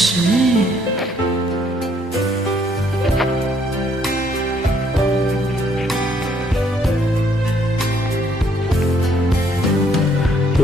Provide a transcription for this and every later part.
ရှင်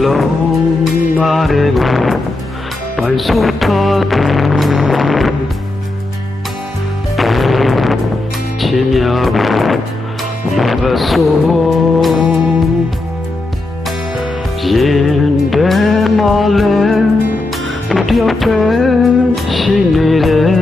လုံးသားတွေကိုပိုင်ဆိုးထားသူချင်းများကိုလူအဆိုးရင်ထဲမှာလဲသူတယောက်တည်း ရှိနေတယ်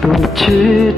သူချစ်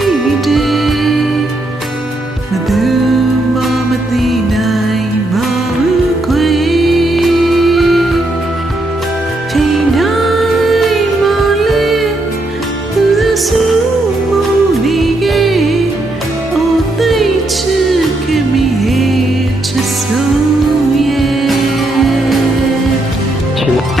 ချစ်တ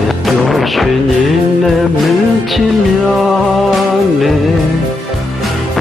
ယ်ပြောရွှင်နေနဲ့မင်းချစ်များနဲ့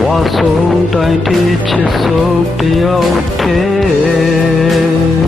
ဝါဆုံးတိုင်းတည်းချစ်ဆုံးတယောက်တည်း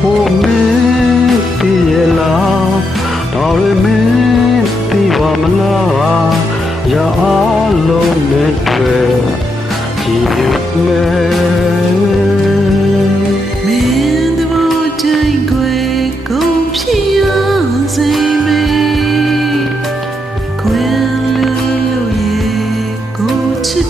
ဟိုမင်းတည်ရလား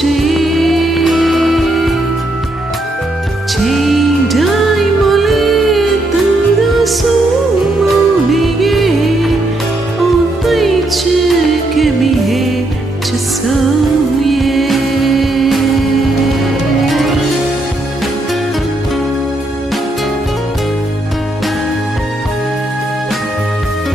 ကိုချ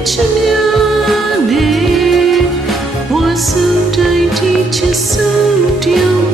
မင်းချစ်များနဲ့ဝါစုတိုင်းတီချစ်စုတယော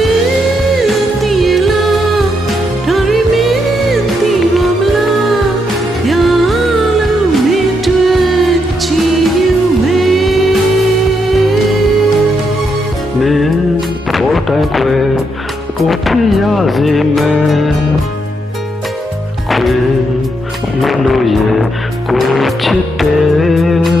ရီမင်းတီပါမလားရာလုံးမင်းတွေ့ချီယူမေးမင်းဘောတိုင်းွယ်ကိုဖြစ်ရစေမယ်ခွေလူလူရဲ့ကိုချစ်တယ်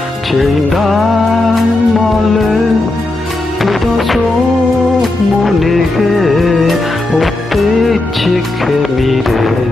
ချိန်တိုင်းမလဲသူတော်ဆိုမနေခဲ့ဟိုတေးချစ်ခဲ့မိတယ်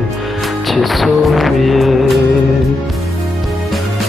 ချစ်ဆိုရဲ့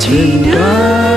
ချိန်တိုင်း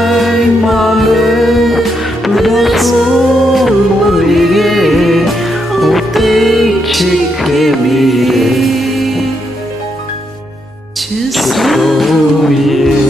Oh yeah.